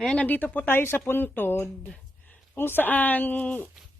Ayan, nandito po tayo sa puntod kung saan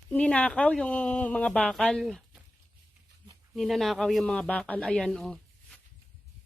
ninakaw yung mga bakal. Ninanakaw yung mga bakal. Ayan, oh.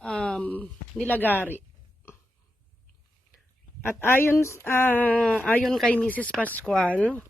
Um, nilagari. At ayon, ah, ayon kay Mrs. Pascual,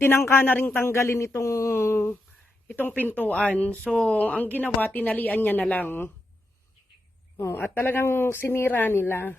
tinangka na ring tanggalin itong itong pintuan. So, ang ginawa, tinalian niya na lang. Oh, at talagang sinira nila.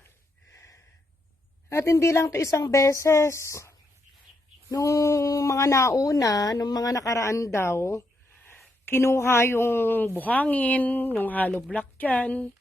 At hindi lang to isang beses. Nung mga nauna, nung mga nakaraan daw, kinuha yung buhangin, yung hollow block dyan.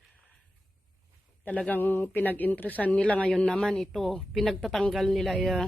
Talagang pinag-interesan nila ngayon naman ito. Pinagtatanggal nila uh,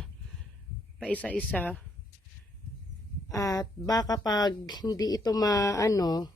pa isa-isa. At baka pag hindi ito maano,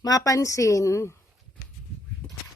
mapansin,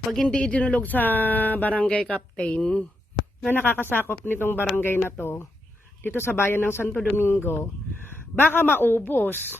pag hindi idinulog sa barangay captain, na nakakasakop nitong barangay na to, dito sa bayan ng Santo Domingo, baka maubos.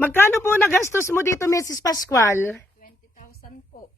Magkano po nagastos mo dito, Mrs. Pascual? 20,000 po.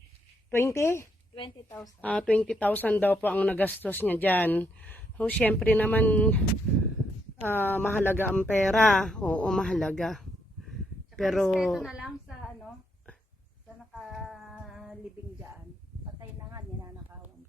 20? 20,000. Ah, 20,000 daw po ang nagastos niya dyan. So, syempre naman, ah, mahalaga ang pera. Oo, mahalaga. Pero, Respeto na lang sa ano, sa nakalibing dyan. Patay na nga, ninanakawan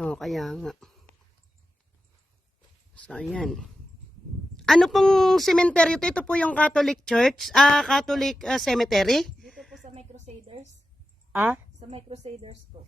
oh, kaya nga. So, ayan. Ano pong sementeryo to? Ito po yung Catholic Church, ah, Catholic ah, Cemetery? Dito po sa may Crusaders. Ah? Sa may Crusaders po.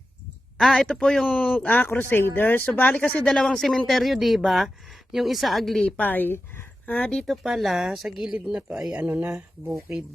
Ah, ito po yung ah, Crusaders. So, bali kasi dalawang sementeryo, di ba? Yung isa Aglipay. Ah, dito pala, sa gilid na to ay ano na, bukid.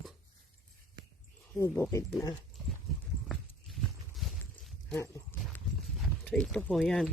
Yung bukid na. Ah. Ito po yan.